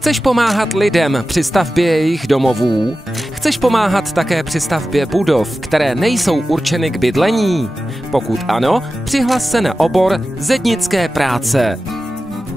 Chceš pomáhat lidem při stavbě jejich domovů? Chceš pomáhat také při stavbě budov, které nejsou určeny k bydlení? Pokud ano, přihlas se na obor zednické práce.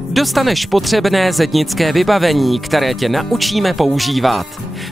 Dostaneš potřebné zednické vybavení, které tě naučíme používat.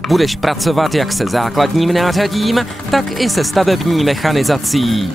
Budeš pracovat jak se základním nářadím, tak i se stavební mechanizací.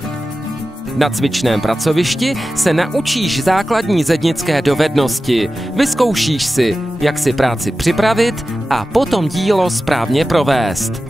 Na cvičném pracovišti se naučíš základní zednické dovednosti, vyzkoušíš si, jak si práci připravit a potom dílo správně provést.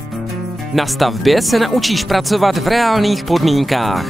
Na stavbě se naučíš pracovat v reálných podmínkách.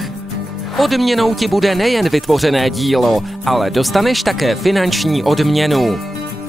Odměnou ti bude nejen vytvořené dílo, ale dostaneš také finanční odměnu.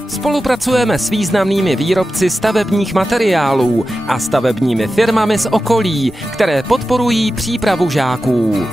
Spolupracujeme s významnými výrobci stavebních materiálů a stavebními firmami z okolí, které podporují přípravu žáků.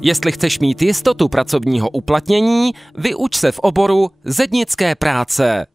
Jestli chceš mít jistotu pracovního uplatnění, vyuč se v oboru zednické práce.